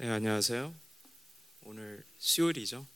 네, 안녕하세요. 오늘 수요일이죠.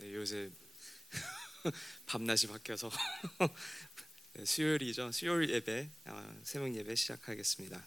네, 요새 밤낮이 바뀌어서 네, 수요일이죠. 수요일 예배, 아, 새벽 예배 시작하겠습니다.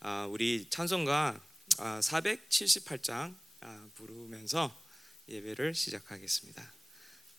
아, 우리 찬송가 아, 478장 아, 부르면서 예배를 시작하겠습니다.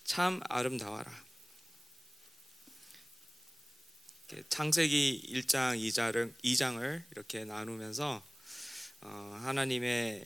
참 아름다워라. 창세기 1장, 2장을, 2장을 이렇게 나누면서 어, 하나님의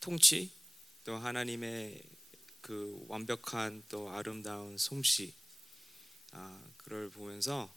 통치 또 하나님의 그 완벽한 또 아름다운 솜씨 아, 그걸 보면서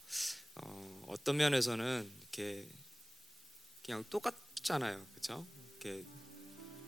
어, 어떤 면에서는 이렇게 그냥 똑같잖아요, 그렇죠? 이렇게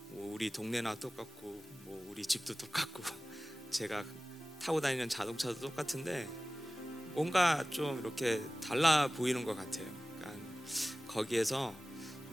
뭐 우리 동네나 똑같고 뭐 우리 집도 똑같고 제가 타고 다니는 자동차도 똑같은데 뭔가 좀 이렇게 달라 보이는 것 같아요. 그러니까 거기에서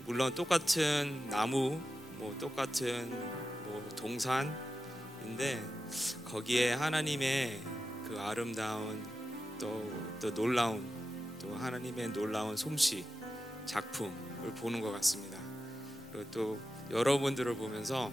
물론 똑같은 나무, 뭐 똑같은 뭐 동산인데 거기에 하나님의 그 아름다운 또, 또 놀라운 또 하나님의 놀라운 솜씨 작품을 보는 것 같습니다. 그리고 또 여러분들을 보면서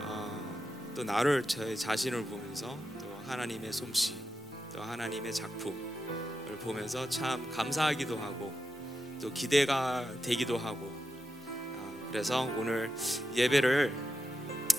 어, 또 나를 제 자신을 보면서 또 하나님의 솜씨 또 하나님의 작품을 보면서 참 감사하기도 하고 또 기대가 되기도 하고 아, 그래서 오늘 예배를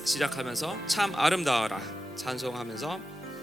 시작하면서 참 아름다워라 찬송하면서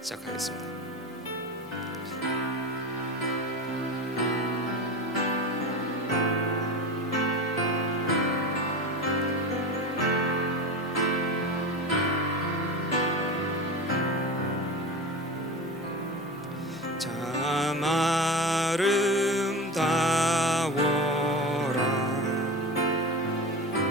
시작하겠습니다.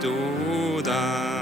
깊도다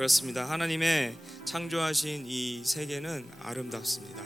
그렇습니다. 하나님의 창조하신 이 세계는 아름답습니다.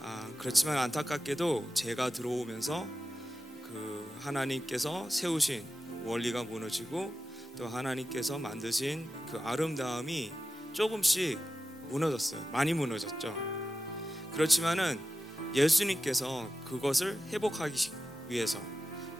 아, 그렇지만 안타깝게도 제가 들어오면서 그 하나님께서 세우신 원리가 무너지고 또 하나님께서 만드신 그 아름다움이 조금씩 무너졌어요. 많이 무너졌죠. 그렇지만은 예수님께서 그것을 회복하기 위해서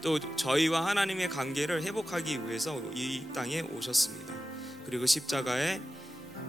또 저희와 하나님의 관계를 회복하기 위해서 이 땅에 오셨습니다. 그리고 십자가에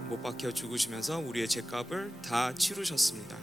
못 박혀 죽으시면서 우리의 죄값을 다 치르셨습니다.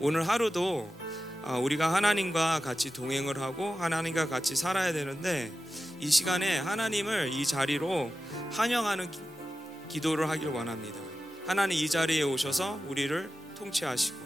오늘 하루도 아, 우리가 하나님과 같이 동행을 하고 하나님과 같이 살아야 되는데 이 시간에 하나님을 이 자리로 환영하는 기- 기도를 하길 원합니다. 하나님 이 자리에 오셔서 우리를 통치하시고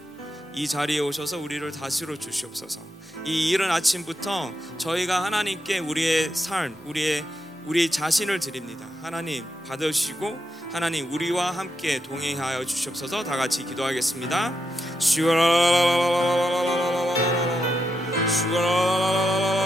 이 자리에 오셔서 우리를 다스려 주시옵소서. 이 이른 아침부터 저희가 하나님께 우리의 삶, 우리의 우리 자신을 드립니다. 하나님 받으시고 하나님 우리와 함께 동행하여 주시옵소서. 다 같이 기도하겠습니다. 네.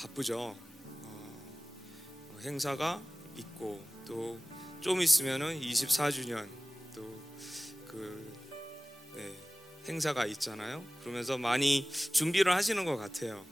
바쁘죠. 어, 행사가 있고 또 좀 있으면은 24주년 또그 네, 행사가 있잖아요. 그러면서 많이 준비를 하시는 것 같아요.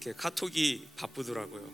이렇게 카톡이 바쁘더라고요.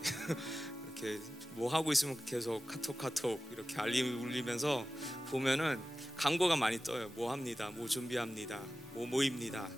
이렇게 뭐 하고 있으면 계속 카톡 카톡 이렇게 알림이 울리면서 보면은 광고가 많이 떠요. 뭐 합니다. 뭐 준비합니다. 뭐 모입니다.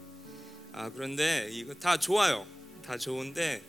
아 그런데 이거 다 좋아요. 다 좋은데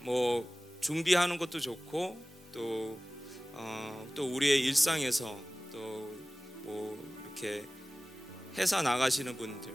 뭐 준비하는 것도 좋고 또 어, 또 우리의 일상에서 또 뭐 이렇게 회사 나가시는 분들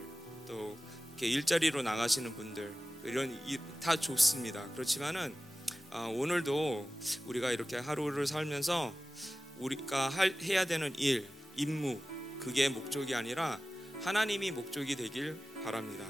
또 이렇게 일자리로 나가시는 분들 이런 이- 다 좋습니다. 그렇지만은 아, 오늘도 우리가 이렇게 하루를 살면서 우리가 할, 해야 되는 일, 임무 그게 목적이 아니라 하나님이 목적이 되길 바랍니다.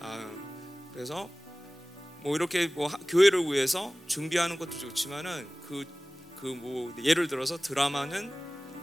아, 그래서 뭐 이렇게 뭐 하- 교회를 위해서 준비하는 것도 좋지만은 그 그 뭐 예를 들어서 드라마는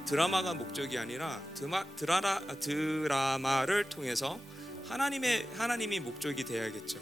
드라마가 목적이 아니라 드마, 드라라, 드라마를 통해서 하나님의 하나님이 목적이 되어야겠죠.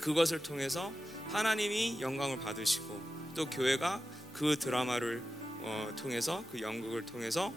그것을 통해서 하나님이 영광을 받으시고 또 교회가 그 드라마를 어, 통해서 그 연극을 통해서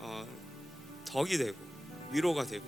어, 덕이 되고 위로가 되고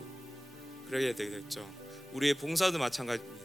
그래야 되겠죠. 우리의 봉사도 마찬가지입니다.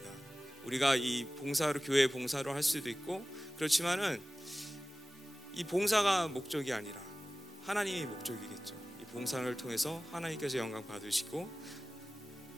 우리가 이 봉사를 교회 봉사를 할 수도 있고 그렇지만은 이 봉사가 목적이 아니라 하나님이 목적이겠죠. 이 봉사를 통해서 하나님께서 영광 받으시고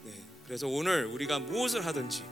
네. 그래서 오늘 우리가 무엇을 하든지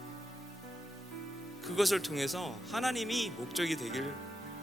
그것을 통해서 하나님이 목적이 되길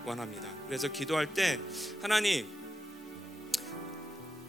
원합니다. 그래서 기도할 때 하나님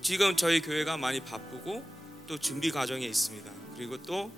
지금 저희 교회가 많이 바쁘고 또 준비 과정에 있습니다. 그리고 또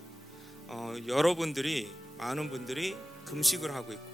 어, 여러분들이 많은 분들이 금식을 하고 있고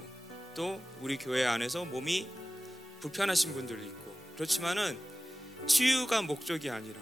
또 우리 교회 안에서 몸이 불편하신 분들도 있고 그렇지만은 치유가 목적이 아니라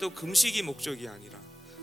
또 금식이 목적이 아니라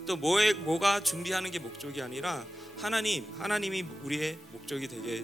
또 뭐에 뭐가 준비하는 게 목적이 아니라 하나님 하나님이 우리의 목적이 되게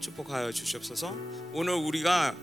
축복하여 주시옵소서. 오늘 우리가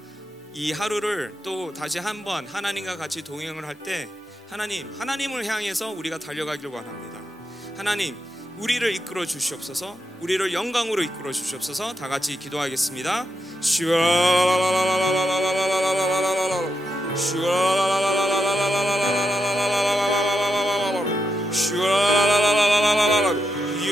이 하루를 또 다시 한번 하나님과 같이 동행을 할 때 하나님, 하나님을 향해서 우리가 달려가길 원합니다. 하나님, 우리를 이끌어 주시옵소서. 우리를 영광으로 이끌어 주시옵소서. 다 같이 기도하겠습니다.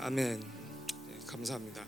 아멘. 네, 감사합니다.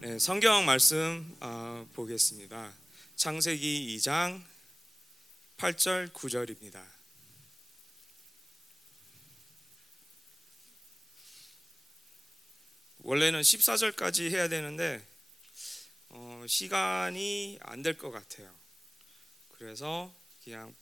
네, 성경 말씀 어, 보겠습니다. 창세기 2장 8절 9절입니다. 원래는 14절까지 해야 되는데 어, 시간이 안 될 것 같아요. 그래서 그냥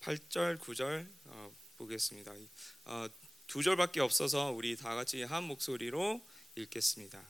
8절 9절 어, 보겠습니다. 어, 두 절밖에 없어서 우리 다 같이 한 목소리로 읽겠습니다.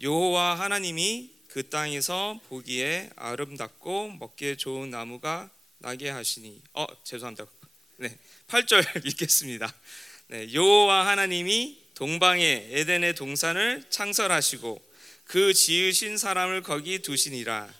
여호와 하나님이 그 땅에서 보기에 아름답고 먹기에 좋은 나무가 나게 하시니 어 죄송합니다. 네. 8절 읽겠습니다. 네. 여호와 하나님이 동방에 에덴의 동산을 창설하시고 그 지으신 사람을 거기 두시니라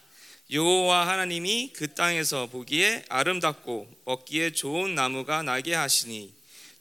여호와 하나님이 그 땅에서 보기에 아름답고 먹기에 좋은 나무가 나게 하시니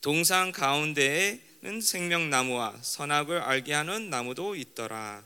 동산 가운데에는 생명나무와 선악을 알게 하는 나무도 있더라.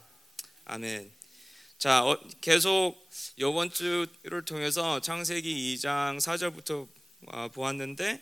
아멘. 자, 어, 계속 이번 주를 통해서 창세기 2장 4절부터 어, 보았는데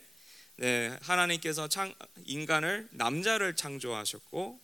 네, 하나님께서 창, 인간을 남자를 창조하셨고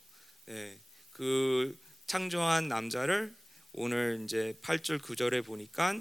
네, 그 창조한 남자를 오늘 이제 8절 9절에 보니까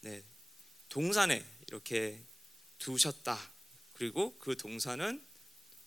네, 동산에 이렇게 두셨다. 그리고 그 동사는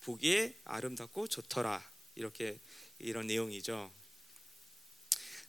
보기에 아름답고 좋더라. 이렇게 이런 내용이죠.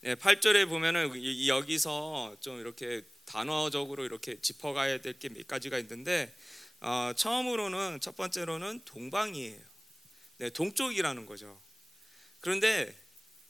네, 8절에 보면은 여기서 좀 이렇게 단어적으로 이렇게 짚어가야 될 게 몇 가지가 있는데 어, 처음으로는 첫 번째로는 동방이에요. 네, 동쪽이라는 거죠. 그런데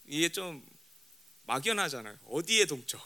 이게 좀 막연하잖아요. 어디에 동쪽?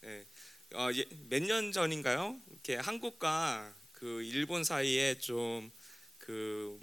네, 어, 몇년 전인가요? 이렇게 한국과 그 일본 사이에 좀그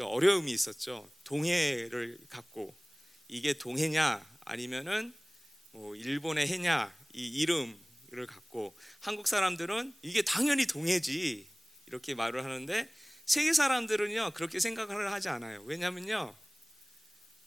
어려움이 있었죠. 동해를 갖고 이게 동해냐 아니면은 뭐 일본의 해냐 이 이름 을 갖고 한국 사람들은 이게 당연히 동해지 이렇게 말을 하는데 세계 사람들은요 그렇게 생각을 하지 않아요. 왜냐면요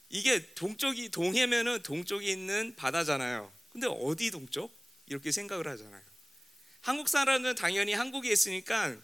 이게 동쪽이 동해면은 동쪽에 있는 바다잖아요. 근데 어디 동쪽 이렇게 생각을 하잖아요. 한국 사람은 당연히 한국에 있으니까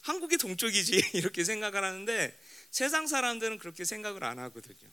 한국이 동쪽이지 이렇게 생각을 하는데 세상 사람들은 그렇게 생각을 안 하거든요.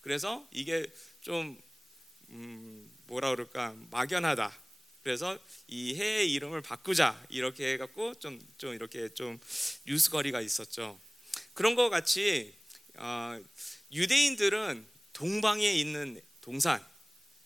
그래서 이게 좀 음, 뭐라 그럴까 막연하다. 그래서 이 해의 이름을 바꾸자 이렇게 해갖고 좀, 좀 이렇게 좀 뉴스거리가 있었죠. 그런 것 같이 어, 유대인들은 동방에 있는 동산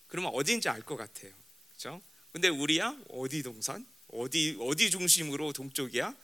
그러면 어딘지 알 것 같아요. 그렇죠? 근데 우리야 어디 동산? 어디 어디 중심으로 동쪽이야?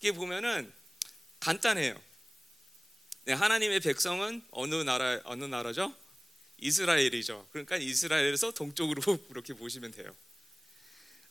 이게 보면은 간단해요. 네, 하나님의 백성은 어느 나라 어느 나라죠? 이스라엘이죠. 그러니까 이스라엘에서 동쪽으로 이렇게 보시면 돼요.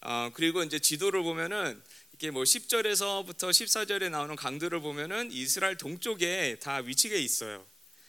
어, 그리고 이제 지도를 보면은 이렇게 뭐 10절에서부터 14절에 나오는 강들을 보면은 이스라엘 동쪽에 다 위치해 있어요.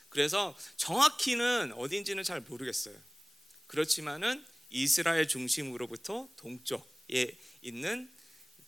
그래서 정확히는 어딘지는 잘 모르겠어요. 그렇지만은 이스라엘 중심으로부터 동쪽에 있는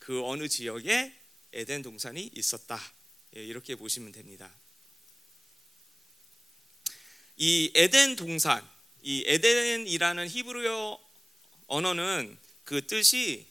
그 어느 지역에 에덴 동산이 있었다. 예, 이렇게 보시면 됩니다. 이 에덴 동산, 이 에덴이라는 히브리어 언어는 그 뜻이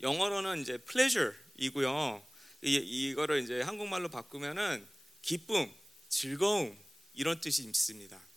영어로는 이제 pleasure이고요. 이, 이거를 이제 한국말로 바꾸면은 기쁨, 즐거움 이런 뜻이 있습니다.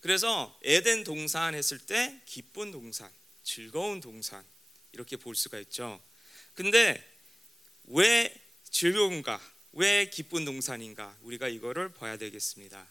그래서 에덴 동산 했을 때 기쁜 동산, 즐거운 동산 이렇게 볼 수가 있죠. 근데 왜 즐거운가? 왜 기쁜 동산인가? 우리가 이거를 봐야 되겠습니다.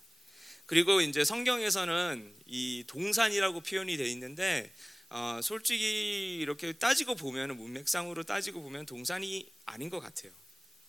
그리고 이제 성경에서는 이 동산이라고 표현이 되어 있는데 어, 솔직히 이렇게 따지고 보면 문맥상으로 따지고 보면 동산이 아닌 것 같아요.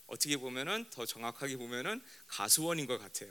어떻게 보면은 더 정확하게 보면은 가수원인 것 같아요.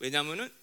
왜냐하면은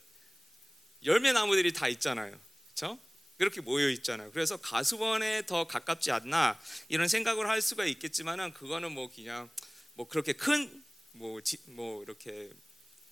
열매 나무들이 다 있잖아요. 그렇죠? 그렇게 모여 있잖아요. 그래서 가수원에 더 가깝지 않나 이런 생각을 할 수가 있겠지만은 그거는 뭐 그냥 뭐 그렇게 큰 뭐뭐 뭐 이렇게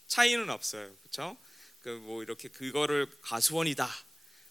차이는 없어요. 그렇죠? 그 뭐 이렇게 그거를 가수원이다.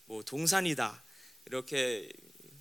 뭐 동산이다. 이렇게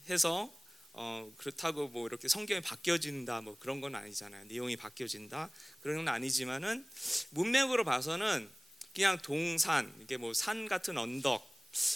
해서 어 그렇다고 뭐 이렇게 성경이 바뀌어진다 뭐 그런 건 아니잖아요. 내용이 바뀌어진다 그런 건 아니지만은 문맥으로 봐서는 그냥 동산 이게 뭐 산 같은 언덕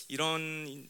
이런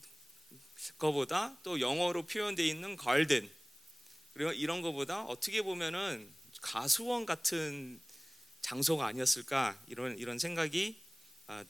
거보다 또 영어로 표현되어 있는 걸든 그리고 이런 거보다 어떻게 보면은 가수원 같은 장소가 아니었을까 이런 이런 생각이 아,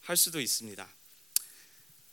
할 수도 있습니다.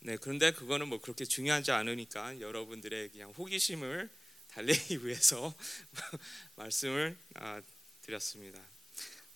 네, 그런데 그거는 뭐 그렇게 중요하지 않으니까 여러분들의 그냥 호기심을 달래기 위해서 말씀을 아, 드렸습니다.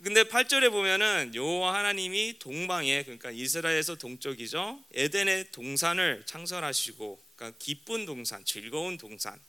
근데 8절에 보면은 여호와 하나님이 동방에 그러니까 이스라엘에서 동쪽이죠. 에덴의 동산을 창설하시고 그러니까 기쁜 동산, 즐거운 동산을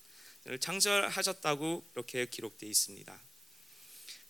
창설하셨다고 이렇게 기록되어 있습니다.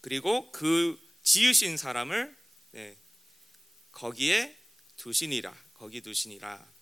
그리고 그 지으신 사람을 네, 거기에 두시니라. 거기 두시니라.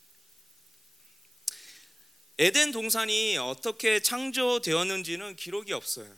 에덴 동산이 어떻게 창조되었는지는 기록이 없어요.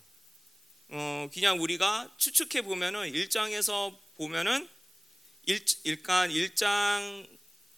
어, 그냥 우리가 추측해 보면은 1장에서 보면은 1, 일간 1장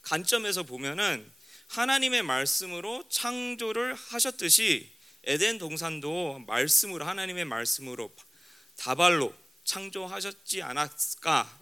관점에서 보면은 하나님의 말씀으로 창조를 하셨듯이 에덴 동산도 말씀으로 하나님의 말씀으로 다발로 창조하셨지 않았을까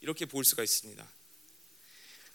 이렇게 볼 수가 있습니다.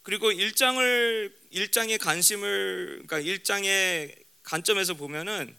그리고 1장을 1장의 관심을 그러니까 1장의 관점에서 보면은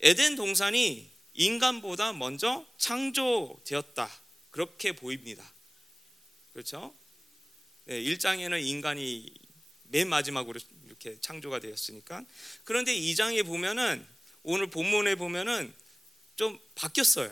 에덴 동산이 인간보다 먼저 창조되었다. 그렇게 보입니다. 그렇죠? 네, 1장에는 인간이 맨 마지막으로 이렇게 창조가 되었으니까. 그런데 2장에 보면은 오늘 본문에 보면은 좀 바뀌었어요.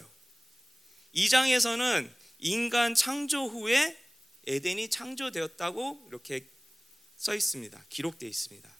2장에서는 인간 창조 후에 에덴이 창조되었다고 이렇게 써 있습니다. 기록되어 있습니다.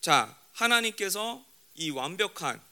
자, 하나님께서 이 완벽한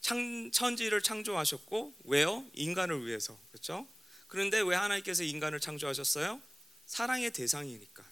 천지를 창조하셨고 왜요? 인간을 위해서. 그렇죠? 그런데 왜 하나님께서 인간을 창조하셨어요? 사랑의 대상이니까.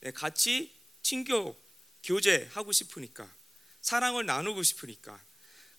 네, 같이 친교 교제하고 싶으니까. 사랑을 나누고 싶으니까.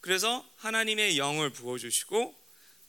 그래서 하나님의 영을 부어 주시고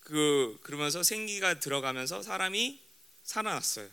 그 그러면서 생기가 들어가면서 사람이 살아났어요.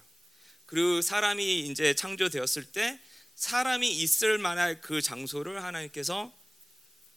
그 사람이 이제 창조되었을 때 사람이 있을 만한 그 장소를 하나님께서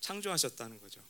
창조하셨다는 거죠.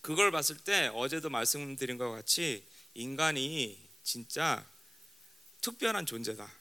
그걸 봤을 때 어제도 말씀드린 것 같이 인간이 진짜 특별한 존재다.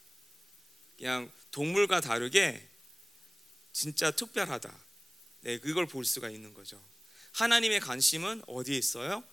그냥 동물과 다르게 진짜 특별하다. 네, 그걸 볼 수가 있는 거죠. 하나님의 관심은 어디에 있어요?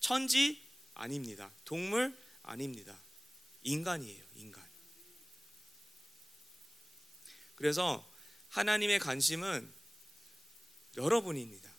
천지 아닙니다. 동물 아닙니다. 인간이에요, 인간. 그래서 하나님의 관심은 여러분입니다.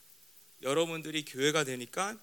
여러분들이 교회가 되니까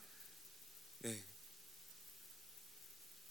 네.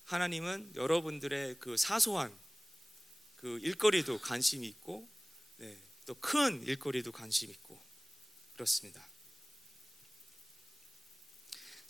하나님은 여러분들의 그 사소한 그 일거리도 관심이 있고 네. 또큰 일거리도 관심 있고 그렇습니다.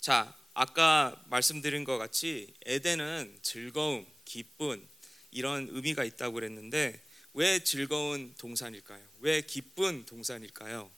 자, 아까 말씀드린 것 같이 에덴은 즐거움, 기쁨 이런 의미가 있다고 그랬는데 왜 즐거운 동산일까요? 왜 기쁜 동산일까요?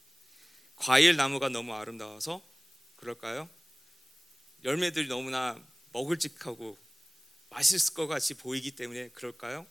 과일 나무가 너무 아름다워서 그럴까요? 열매들이 너무나 먹을직하고 맛있을 것 같이 보이기 때문에 그럴까요?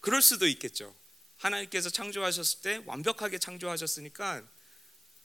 그럴 수도 있겠죠. 하나님께서 창조하셨을 때 완벽하게 창조하셨으니까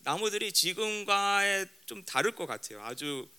나무들이 지금과의 좀 다를 것 같아요. 아주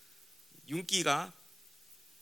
윤기가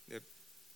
네,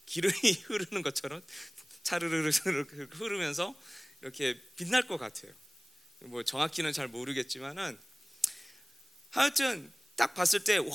기름이 흐르는 것처럼 차르르르 흐르면서 이렇게 빛날 것 같아요. 뭐 정확히는 잘 모르겠지만은 하여튼 딱 봤을 때 와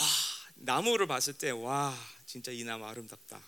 나무를 봤을 때 와 진짜 이 나무 아름답다.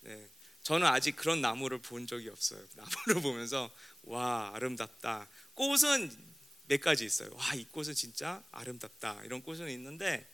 네, 저는 아직 그런 나무를 본 적이 없어요. 나무를 보면서 와 아름답다. 꽃은 몇 가지 있어요. 와 이 꽃은 진짜 아름답다. 이런 꽃은 있는데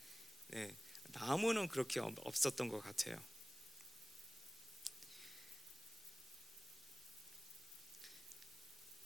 네, 나무는 그렇게 없었던 것 같아요.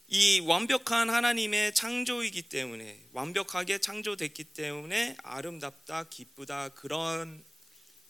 이 완벽한 하나님의 창조이기 때문에 완벽하게 창조됐기 때문에 아름답다, 기쁘다 그런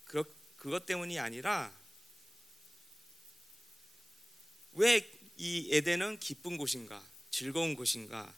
그것 때문이 아니라 왜 이 에덴은 기쁜 곳인가, 즐거운 곳인가?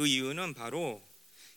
그 이유는 바로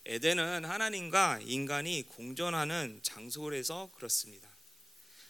에덴은 하나님과 인간이 공존하는 장소에서 그렇습니다.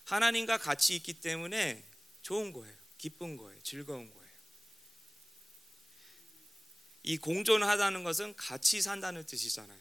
하나님과 같이 있기 때문에 좋은 거예요. 기쁜 거예요. 즐거운 거예요. 이 공존하다는 것은 같이 산다는 뜻이잖아요.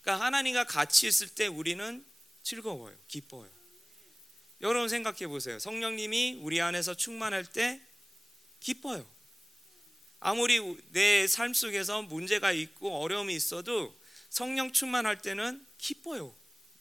그러니까 하나님과 같이 있을 때 우리는 즐거워요. 기뻐요. 여러분 생각해 보세요. 성령님이 우리 안에서 충만할 때 기뻐요. 아무리 내 삶 속에서 문제가 있고 어려움이 있어도 성령 충만할 때는 기뻐요.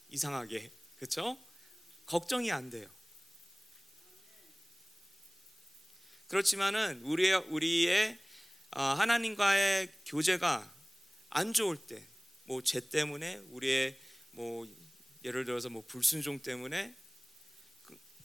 이상하게. 그렇죠? 걱정이 안 돼요. 그렇지만은 우리의 우리의 아, 하나님과의 교제가 안 좋을 때, 뭐 죄 때문에 우리의 뭐 예를 들어서 뭐 불순종 때문에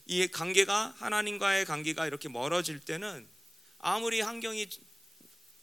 그이 관계가 하나님과의 관계가 이렇게 멀어질 때는 아무리 환경이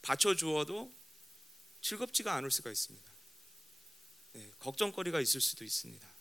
받쳐 주어도 즐겁지가 않을 수가 있습니다. 네, 걱정거리가 있을 수도 있습니다.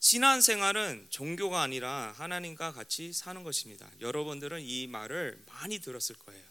신앙생활은 종교가 아니라 하나님과 같이 사는 것입니다. 여러분들은 이 말을 많이 들었을 거예요.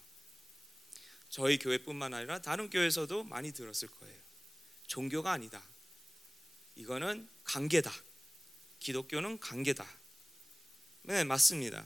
저희 교회뿐만 아니라 다른 교회에서도 많이 들었을 거예요. 종교가 아니다. 이거는 관계다. 기독교는 관계다. 네, 맞습니다.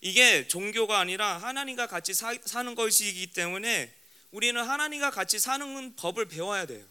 이게 종교가 아니라 하나님과 같이 사, 는 것이기 때문에 우리는 하나님과 같이 사는 법을 배워야 돼요.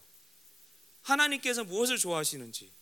하나님께서 무엇을 좋아하시는지,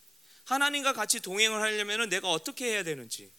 하나님과 같이 동행을 하려면 내가 어떻게 해야 되는지.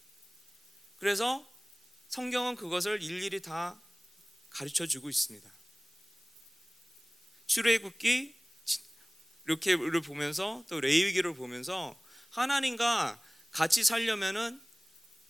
그래서 성경은 그것을 일일이 다 가르쳐 주고 있습니다. 출애굽기 이렇게를 보면서 또 레위기를 보면서 하나님과 같이 살려면은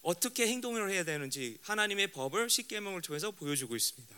어떻게 행동을 해야 되는지 하나님의 법을 십계명을 통해서 보여주고 있습니다.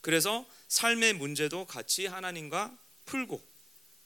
그래서 삶의 문제도 같이 하나님과 풀고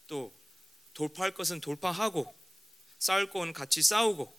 또 돌파할 것은 돌파하고 싸울 건 같이 싸우고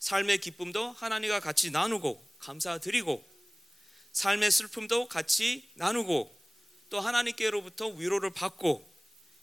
삶의 기쁨도 하나님과 같이 나누고 감사드리고 삶의 슬픔도 같이 나누고 또 하나님께로부터 위로를 받고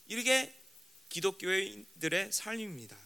이렇게 기독교인들의 삶입니다.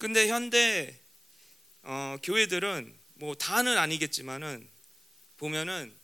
근데 현대 어, 교회들은 뭐 다는 아니겠지만은 보면은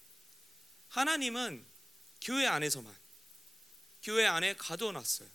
하나님은 교회 안에서만 교회 안에 가두어 놨어요.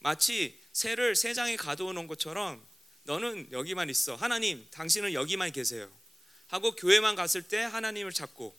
마치 새를 새장에 가두어 놓은 것처럼 너는 여기만 있어. 하나님, 당신은 여기만 계세요. 하고 교회만 갔을 때 하나님을 찾고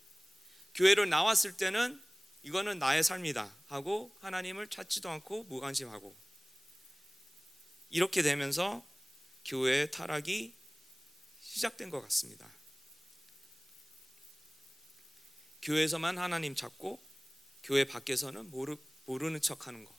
교회를 나왔을 때는 이거는 나의 삶이다 하고 하나님을 찾지도 않고 무관심하고 이렇게 되면서 교회의 타락이 시작된 것 같습니다. 교회에서만 하나님 찾고 교회 밖에서는 모르, 모르는 척 하는 거.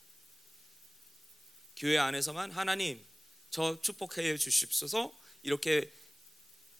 교회 안에서만 하나님 저 축복해 주십소서 이렇게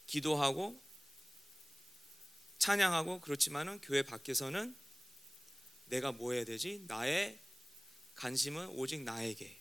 기도하고 찬양하고 그렇지만은 교회 밖에서는 내가 뭐 해야 되지? 나의 관심은 오직 나에게.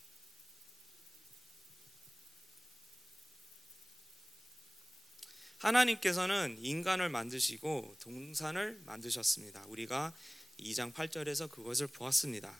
하나님께서는 인간을 만드시고 동산을 만드셨습니다. 우리가 2장 8절에서 그것을 보았습니다.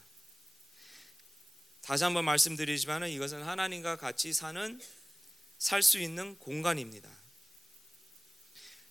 다시 한번 말씀드리지만 이것은 하나님과 같이 사는 살 수 있는 공간입니다.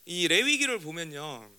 이 레위기를 보면요.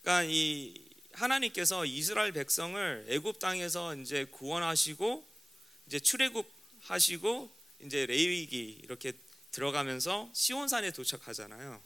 그러니까 이 하나님께서 이스라엘 백성을 애굽 땅에서 이제 구원하시고 이제 출애굽 하시고 이제 레위기 이렇게 들어가면서 시온산에 도착하잖아요.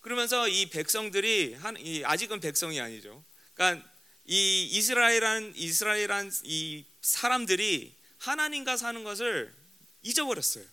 그러면서 이 백성들이 한, 이 아직은 백성이 아니죠. 그러니까 이 이스라엘한 이스라엘한 이 사람들이 하나님과 사는 것을 잊어버렸어요.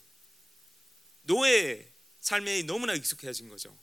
노예 삶에 너무나 익숙해진 거죠.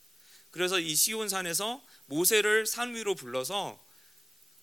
그래서 이 시온산에서 모세를 산 위로 불러서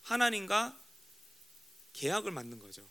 하나님과 계약을 맺는 거죠.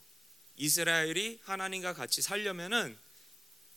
이스라엘이 하나님과 같이 살려면은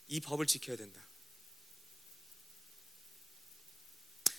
이 법을 지켜야 된다.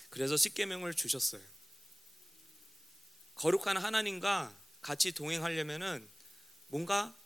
그래서 십계명을 주셨어요. 거룩한 하나님과 같이 동행하려면은 뭔가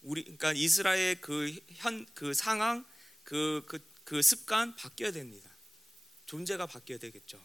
우리 그러니까 이스라엘 그 현그 그 상황 그그 그, 그 습관 바뀌어야 됩니다. 존재가 바뀌어야 되겠죠.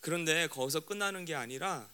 그런데 거기서 끝나는 게 아니라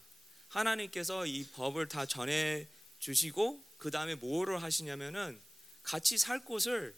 하나님께서 이 법을 다 전해 주시고 그 다음에 뭐를 하시냐면은 같이 살 곳을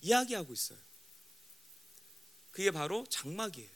이야기하고 있어요. 그게 바로 장막이에요.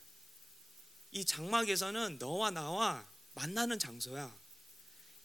이 장막에서는 너와 나와 만나는 장소야.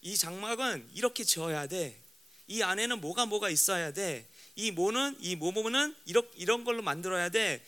이 장막은 이렇게 지어야 돼. 이 안에는 뭐가 뭐가 있어야 돼. 이 뭐는 이 뭐뭐는 이런 이런 걸로 만들어야 돼.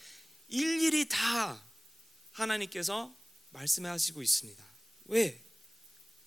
일일이 다 하나님께서 말씀하시고 있습니다. 왜?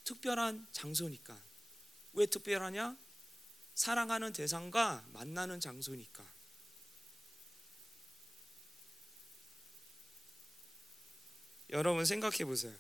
특별한 장소니까. 왜 특별하냐? 사랑하는 대상과 만나는 장소니까. 여러분 생각해 보세요.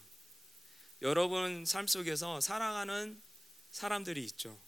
여러분 삶 속에서 사랑하는 사람들이 있죠.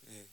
네.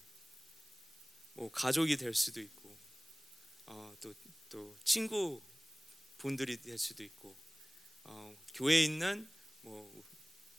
뭐 가족이 될 수도 있고, 어, 또, 또 친구 분들이 될 수도 있고, 어, 교회에 있는 뭐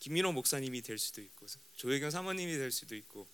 김민호 목사님이 될 수도 있고, 조혜경 사모님이 될 수도 있고.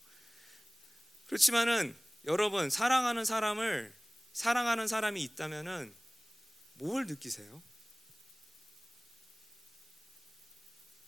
그렇지만은 여러분 사랑하는 사람을 사랑하는 사람이 있다면은 뭘 느끼세요?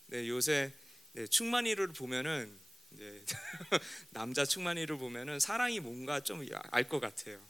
네, 요새 네, 충만이를 보면은 네, 남자 충만이를 보면은 사랑이 뭔가 좀 알 것 같아요.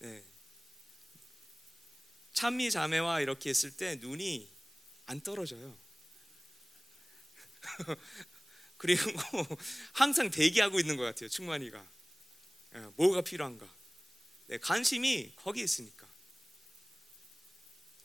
네. 찬미 자매와 이렇게 있을 때 눈이 안 떨어져요. 그리고 항상 대기하고 있는 것 같아요. 충만이가 예, 뭐가 필요한가. 네, 관심이 거기 있으니까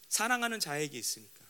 사랑하는 자에게 있으니까.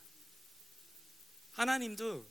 하나님도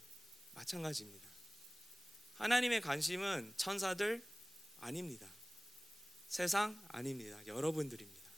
마찬가지입니다. 하나님의 관심은 천사들 아닙니다. 세상 아닙니다. 여러분들입니다.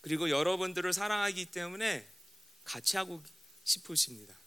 그리고 여러분들을 사랑하기 때문에 같이 하고 싶으십니다.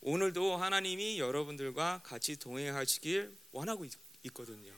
오늘도 하나님이 여러분들과 같이 동행하시길 원하고 있거든요.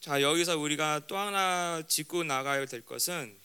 자, 여기서 우리가 또 하나 짚고 나가야 될 것은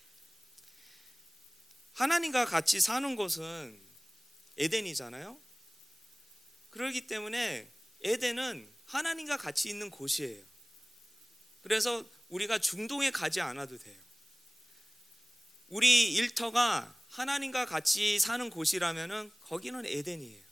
하나님과 같이 사는 곳은 에덴이잖아요. 그렇기 때문에 에덴은 하나님과 같이 있는 곳이에요. 그래서 우리가 중동에 가지 않아도 돼요. 우리 일터가 하나님과 같이 사는 곳이라면은 거기는 에덴이에요.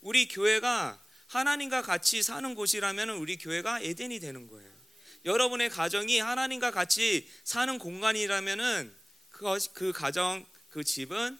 우리 교회가 하나님과 같이 사는 곳이라면은 우리 교회가 에덴이 되는 거예요. 여러분의 가정이 하나님과 같이 사는 공간이라면은 그, 그 가정, 그 집은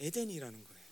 에덴이라는 거예요.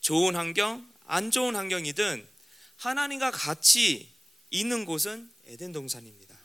좋은 환경, 안 좋은 환경이든 하나님과 같이 있는 곳은 에덴 동산입니다.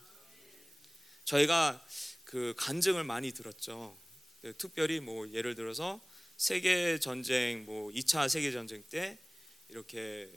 저희가 그 간증을 많이 들었죠. 네, 특별히 뭐 예를 들어서 세계 전쟁, 뭐 2차 세계 전쟁 때 이렇게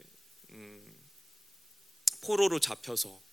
음, 포로로 잡혀서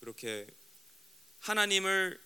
그렇게 하나님을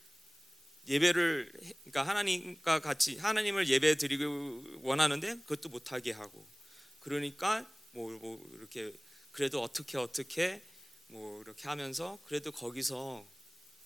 예배를 그러니까 하나님과 같이 하나님을 예배 드리고 원하는데 그것도 못하게 하고 그러니까 뭐, 뭐 이렇게 그래도 어떻게 어떻게 뭐 이렇게 하면서 그래도 거기서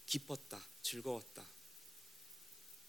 기뻤다 즐거웠다.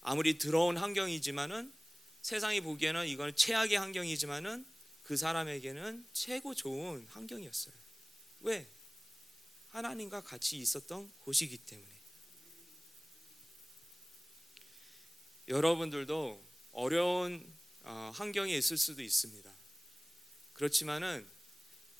아무리 더러운 환경이지만은 세상이 보기에는 이건 최악의 환경이지만은 그 사람에게는 최고 좋은 환경이었어요. 왜? 하나님과 같이 있었던 곳이기 때문에. 여러분들도 어려운 어, 환경에 있을 수도 있습니다. 그렇지만은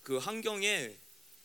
그 환경에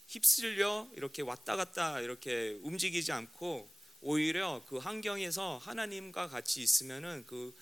휩쓸려 이렇게 왔다 갔다 이렇게 움직이지 않고 오히려 그 환경에서 하나님과 같이 있으면은 그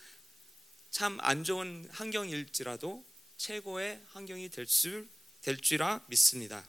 참 안 좋은 환경일지라도 최고의 환경이 될수될 줄라 믿습니다.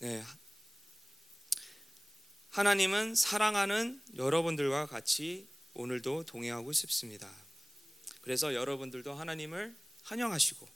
네. 하나님은 사랑하는 여러분들과 같이 오늘도 동행하고 싶습니다. 그래서 여러분들도 하나님을 환영하시고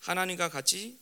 하나님과 같이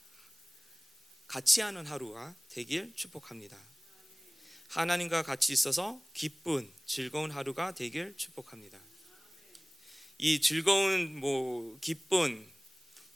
같이 하는 하루가 되길 축복합니다. 하나님과 같이 있어서 기쁜 즐거운 하루가 되길 축복합니다. 이 즐거운 뭐 기쁜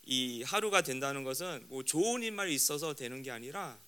이 하루가 된다는 것은 뭐 좋은 일만 있어서 되는 게 아니라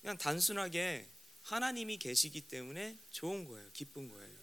그냥 단순하게 하나님이 계시기 때문에 좋은 거예요. 기쁜 거예요.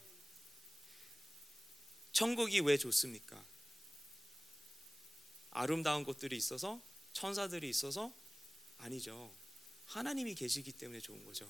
천국이 왜 좋습니까? 아름다운 곳들이 있어서 천사들이 있어서 아니죠. 하나님이 계시기 때문에 좋은 거죠.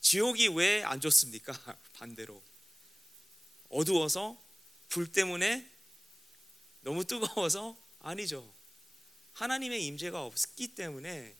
지옥이 왜 안 좋습니까? 반대로 어두워서 불 때문에 너무 뜨거워서 아니죠. 하나님의 임재가 없기 때문에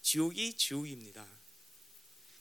지옥이 지옥입니다.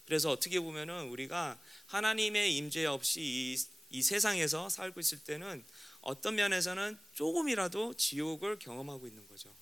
그래서 어떻게 보면은 우리가 하나님의 임재 없이 이, 이 세상에서 살고 있을 때는 어떤 면에서는 조금이라도 지옥을 경험하고 있는 거죠.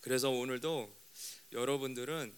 그래서 오늘도 여러분들은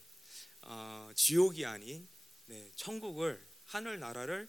어, 지옥이 아닌 네, 천국을 하늘 나라를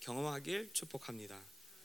경험하길 축복합니다.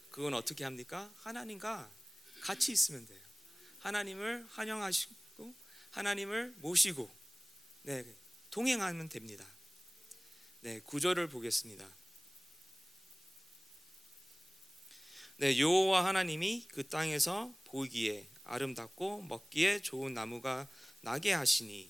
그건 어떻게 합니까? 하나님과 같이 있으면 돼요. 하나님을 환영하시고 하나님을 모시고 네, 동행하면 됩니다. 네, 구절을 보겠습니다. 네, 여호와 하나님이 그 땅에서 보기에 아름답고 먹기에 좋은 나무가 나게 하시니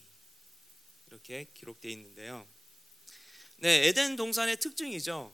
이렇게 기록되어 있는데요. 네, 에덴 동산의 특징이죠.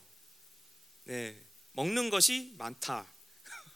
네, 먹는 것이 많다.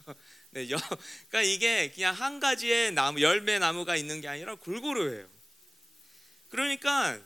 네, 그러니까 이게 그냥 한 가지의 나무, 열매 나무가 있는 게 아니라 골고루 해요. 그러니까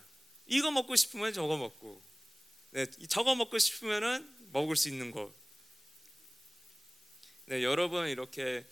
이거 먹고 싶으면 저거 먹고, 네, 저거 먹고 싶으면은 먹을 수 있는 거. 네, 여러분 이렇게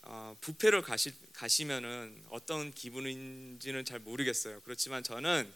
어, 부페를 가시, 가시면은 어떤 기분인지는 잘 모르겠어요. 그렇지만 저는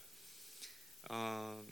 어,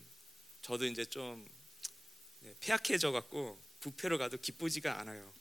저도 이제 좀 네, 폐악해져 갖고 부페로 가도 기쁘지가 않아요.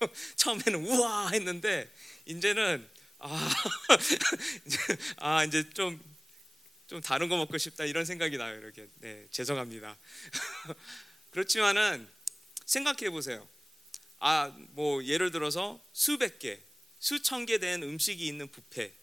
처음에는 우와 했는데 이제는 아, 아 이제 좀, 좀 다른 거 먹고 싶다 이런 생각이 나요. 이렇게 네 죄송합니다. 그렇지만은 생각해 보세요. 아 뭐 예를 들어서 수백 개, 수천 개 된 음식이 있는 뷔페,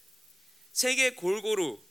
세계 골고루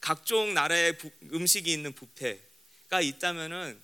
각종 나라의 부, 음식이 있는 뷔페가 있다면은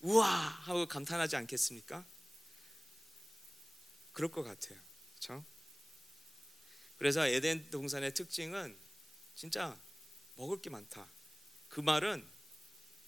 우와 하고 감탄하지 않겠습니까? 그럴 것 같아요. 그렇죠? 그래서 에덴 동산의 특징은 진짜 먹을 게 많다. 그 말은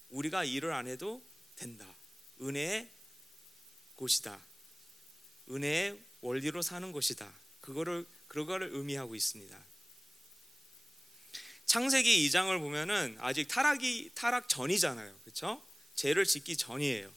우리가 일을 안 해도 된다. 은혜의 곳이다. 은혜의 원리로 사는 곳이다. 그거를 그거를 의미하고 있습니다. 창세기 2장을 보면은 아직 타락이 타락 전이잖아요. 그렇죠? 죄를 짓기 전이에요.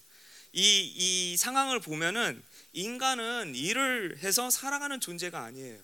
이, 이 상황을 보면은 인간은 일을 해서 살아가는 존재가 아니에요.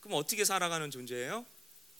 그럼 어떻게 살아가는 존재예요?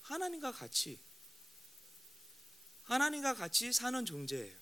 하나님과 같이. 하나님과 같이 사는 존재예요.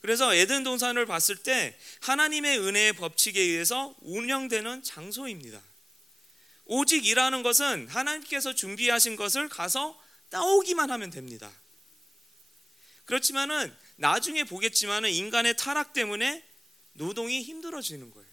그래서 에덴 동산을 봤을 때 하나님의 은혜의 법칙에 의해서 운영되는 장소입니다. 오직 일하는 것은 하나님께서 준비하신 것을 가서 따오기만 하면 됩니다. 그렇지만은 나중에 보겠지만은 인간의 타락 때문에 노동이 힘들어지는 거예요.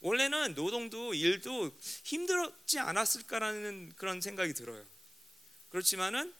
원래는 노동도 일도 힘들었지 않았을까라는 그런 생각이 들어요. 그렇지만은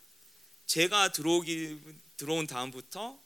제가 들어오기 들어온 다음부터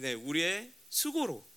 네, 우리의 수고로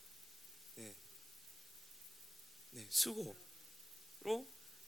네, 네, 수고로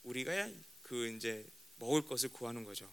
우리가 그 이제 먹을 것을 구하는 거죠.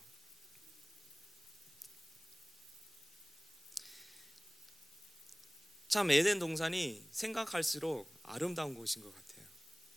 참 에덴 동산이 생각할수록 아름다운 곳인 것 같아요.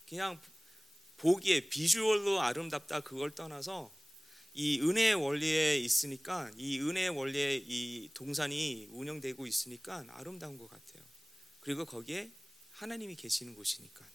그냥 보기에 비주얼로 아름답다 그걸 떠나서 이 은혜의 원리에 있으니까 이 은혜의 원리에 이 동산이 운영되고 있으니까 아름다운 것 같아요. 그리고 거기에 하나님이 계시는 곳이니까.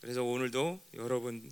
그래서 오늘도 여러분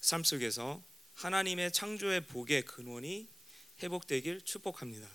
삶 속에서 하나님의 창조의 복의 근원이 회복되길 축복합니다.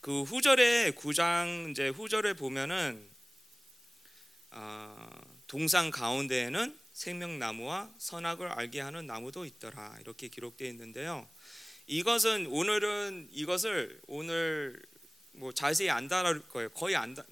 그 후절에 구장 이제 후절에 보면은 아, 동상 가운데에는 생명나무와 선악을 알게 하는 나무도 있더라 이렇게 기록되어 있는데요. 이것은 오늘은 이것을 오늘 뭐 자세히 안 다룰 거예요. 거의 안, 다,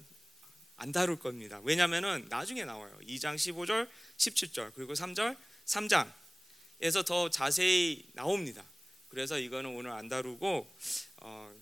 안 다룰 겁니다. 왜냐하면은 나중에 나와요. 2장 15절, 17절 그리고 3절, 3장에서 더 자세히 나옵니다. 그래서 이거는 오늘 안 다루고 어,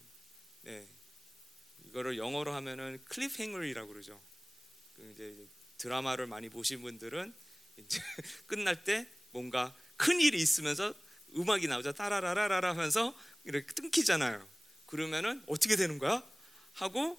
네, 이거를 영어로 하면은 클립행어이라고 그러죠. 그 이제 드라마를 많이 보신 분들은 이제 끝날 때 뭔가 큰 일이 있으면서 음악이 나오자 따라라라라 하면서 이렇게 끊기잖아요. 그러면은 어떻게 되는 거야? 하고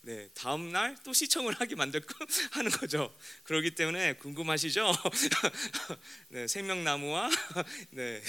네, 다음 날 또 시청을 하게 만들고 하는 거죠. 그렇기 때문에 궁금하시죠? 네, 생명나무와 네,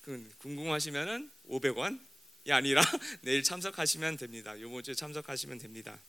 그 궁금하시면은 500원이 아니라 내일 참석하시면 됩니다. 요번 주에 참석하시면 됩니다.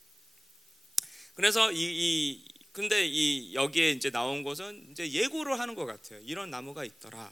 그래서 이, 이 근데 이 여기에 이제 나온 것은 이제 예고를 하는 것 같아요. 이런 나무가 있더라.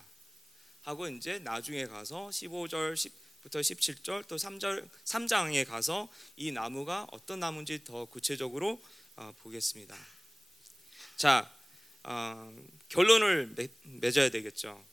하고 이제 나중에 가서 15절 10부터 17절 또 3절 3장에 가서 이 나무가 어떤 나무인지 더 구체적으로 어, 보겠습니다. 자 어, 결론을 맺, 맺어야 되겠죠.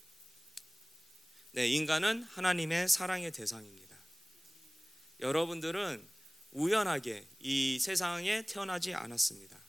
네, 인간은 하나님의 사랑의 대상입니다. 여러분들은 우연하게 이 세상에 태어나지 않았습니다.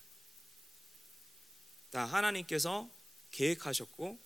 다 하나님께서 계획하셨고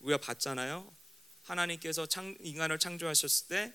우리가 봤잖아요. 하나님께서 창, 인간을 창조하셨을 때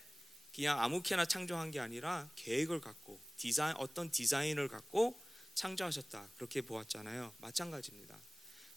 그냥 아무렇게나 창조한 게 아니라 계획을 갖고 디자인 어떤 디자인을 갖고 창조하셨다. 그렇게 보았잖아요. 마찬가지입니다.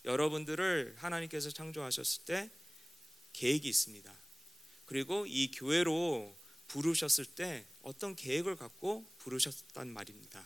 여러분들을 하나님께서 창조하셨을 때 계획이 있습니다. 그리고 이 교회로 부르셨을 때 어떤 계획을 갖고 부르셨단 말입니다.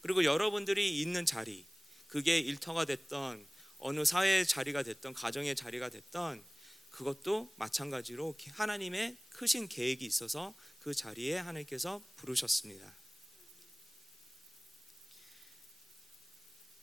그리고 여러분들이 있는 자리, 그게 일터가 됐던 어느 사회의 자리가 됐던 가정의 자리가 됐던 그것도 마찬가지로 하나님의 크신 계획이 있어서 그 자리에 하나님께서 부르셨습니다.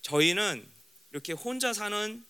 저희는 이렇게 혼자 사는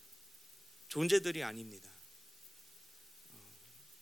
존재들이 아닙니다. 어,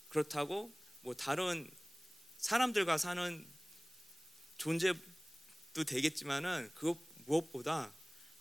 그렇다고 뭐 다른 사람들과 사는 존재도 되겠지만은 그 무엇보다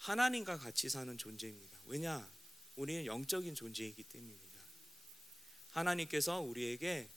하나님과 같이 사는 존재입니다. 왜냐? 우리는 영적인 존재이기 때문입니다. 하나님께서 우리에게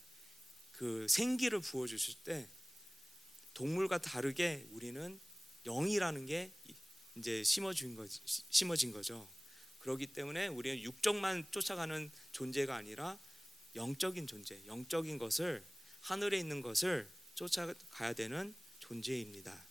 그 생기를 부어 주실 때 동물과 다르게 우리는 영이라는 게 이제 심어진 거 심어진 거죠. 그렇기 때문에 우리는 육적만 쫓아가는 존재가 아니라 영적인 존재, 영적인 것을 하늘에 있는 것을 쫓아가야 되는 존재입니다.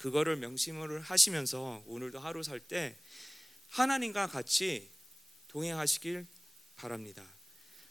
그거를 명심을 하시면서 오늘도 하루 살 때 하나님과 같이 동행하시길 바랍니다.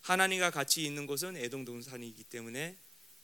하나님과 같이 있는 곳은 애동동산이기 때문에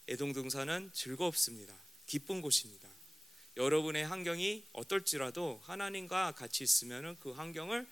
애동동산은 즐겁습니다. 기쁜 곳입니다. 여러분의 환경이 어떨지라도 하나님과 같이 있으면 그 환경을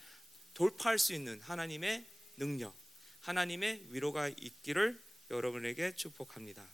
돌파할 수 있는 하나님의 능력, 하나님의 위로가 있기를 여러분에게 축복합니다.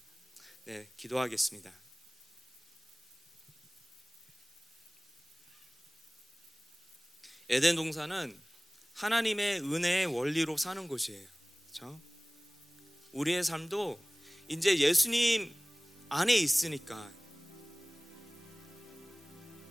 네, 기도하겠습니다. 에덴 동산은 하나님의 은혜의 원리로 사는 곳이에요. 그렇죠? 우리의 삶도 이제 예수님 안에 있으니까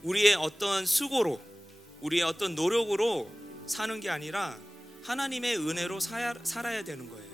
우리의 어떤 수고로 우리의 어떤 노력으로 사는 게 아니라 하나님의 은혜로 살아야 되는 거예요.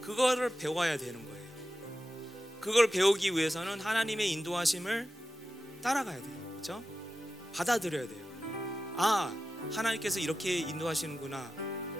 그거를 배워야 되는 거예요. 그걸 배우기 위해서는 하나님의 인도하심을 따라가야 돼요. 그렇죠? 받아들여야 돼요. 아, 하나님께서 이렇게 인도하시는구나.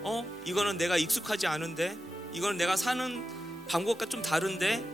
어, 이거는 내가 익숙하지 않은데, 이거는 내가 사는 방법과 좀 다른데,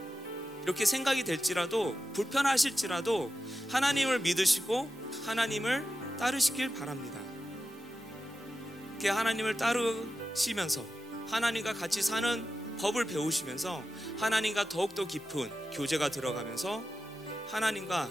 이렇게 생각이 될지라도 불편하실지라도 하나님을 믿으시고 하나님을 따르시길 바랍니다. 그 하나님을 따르시면서 하나님과 같이 사는 법을 배우시면서 하나님과 더욱더 깊은 교제가 들어가면서 하나님과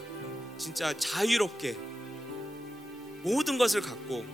진짜 자유롭게 모든 것을 갖고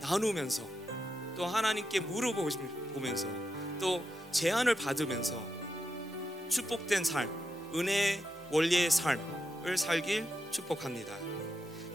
나누면서 또 하나님께 물어보면서 또 제안을 받으면서 축복된 삶, 은혜의 원리의 삶을 살길 축복합니다.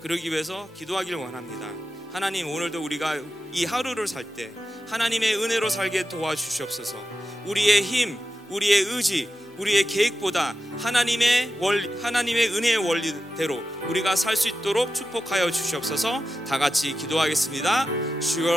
그러기 위해서 기도하길 원합니다. 하나님 오늘도 우리가 이 하루를 살 때 하나님의 은혜로 살게 도와주시옵소서. 우리의 힘, 우리의 의지, 우리의 계획보다 하나님의 원 하나님의 은혜의 원리대로 우리가 살 수 있도록 축복하여 주시옵소서. 다 같이 기도하겠습니다. 주여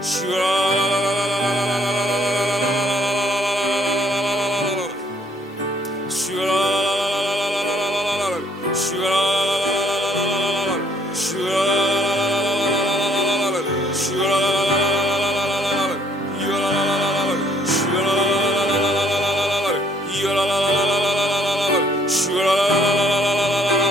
가지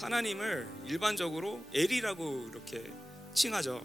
하나님을 일반적으로 엘이라고 이렇게 칭하죠.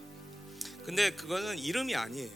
근데 그거는 이름이 아니에요.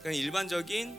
그냥 일반적인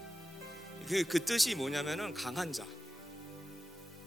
그, 그 뜻이 뭐냐면은 강한 자.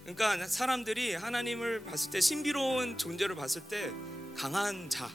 그러니까 사람들이 하나님을 봤을 때 신비로운 존재를 봤을 때 강한 자.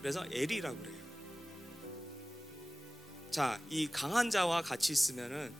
그래서 엘이라고 그래요. 자, 이 강한 자와 같이 있으면은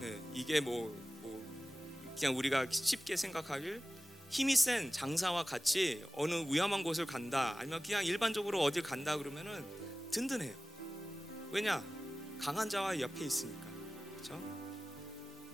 네, 이게 뭐, 뭐 그냥 우리가 쉽게 생각하길 힘이 센 장사와 같이 어느 위험한 곳을 간다 아니면 그냥 일반적으로 어딜 간다 그러면은 든든해요. 왜냐? 강한 자와 옆에 있으니까. 그렇죠?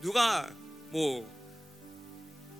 누가 뭐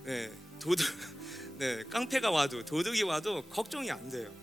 네, 도둑 네, 깡패가 와도 도둑이 와도 걱정이 안 돼요.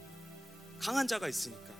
강한 자가 있으니까.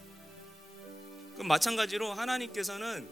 그럼 마찬가지로 하나님께서는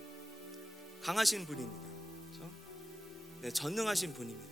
강하신 분입니다. 그렇죠? 네, 전능하신 분입니다.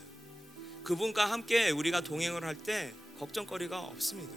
그분과 함께 우리가 동행을 할 때 걱정거리가 없습니다.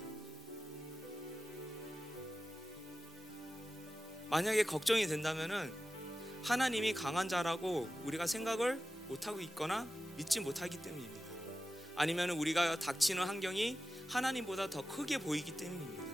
만약에 걱정이 된다면은 하나님이 강한 자라고 우리가 생각을 못하고 있거나 믿지 못하기 때문입니다. 아니면 우리가 닥치는 환경이 하나님보다 더 크게 보이기 때문입니다.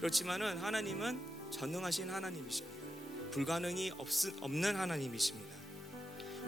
그렇지만은 하나님은 전능하신 하나님이십니다. 불가능이 없, 없는 하나님이십니다.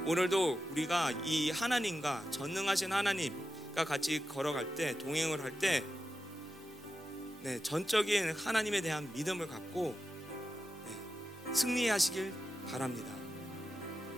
오늘도 우리가 이 하나님과 전능하신 하나님과 같이 걸어갈 때 동행을 할때 네, 전적인 하나님에 대한 믿음을 갖고 네, 승리하시길 바랍니다.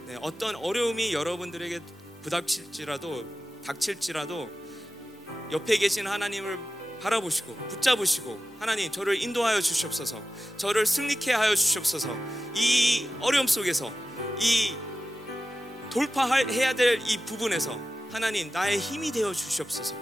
네, 어떤 어려움이 여러분들에게 부닥칠지라도 닥칠지라도 옆에 계신 하나님을 바라보시고 붙잡으시고 하나님 저를 인도하여 주시옵소서 저를 승리케 하여 주시옵소서 이 어려움 속에서 이 돌파해야 될 이 부분에서 하나님 나의 힘이 되어 주시옵소서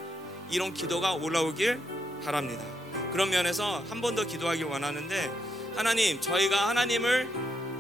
이런 기도가 올라오길 바랍니다 그런 면에서 한 번 더 기도하길 원하는데 하나님 저희가 하나님을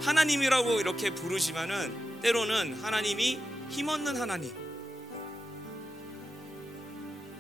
하나님이라고 이렇게 부르지만은 때로는 하나님이 힘없는 하나님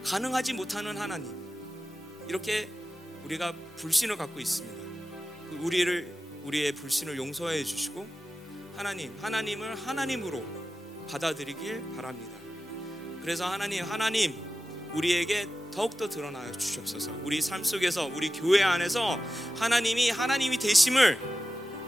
가능하지 못하는 하나님 이렇게 우리가 불신을 갖고 있습니다. 그 우리를 우리의 불신을 용서해 주시고 하나님, 하나님을 하나님으로 받아들이길 바랍니다. 그래서 하나님, 하나님, 우리에게 더욱더 드러나여 주시옵소서. 우리 삶 속에서, 우리 교회 안에서 하나님이 하나님이 되심을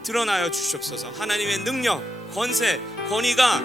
드러나여 주시옵소서. 하나님의 능력, 권세, 권위가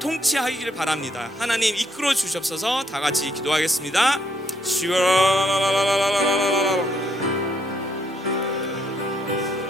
통치하기를 바랍니다. 하나님 이끌어 주시옵소서. 다 같이 기도하겠습니다. 시원.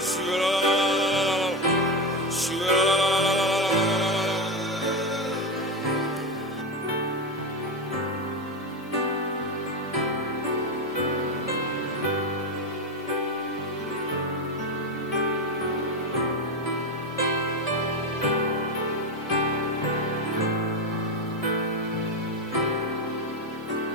Shoo-la-la-la-la-la. Shoo-la-la-la-la.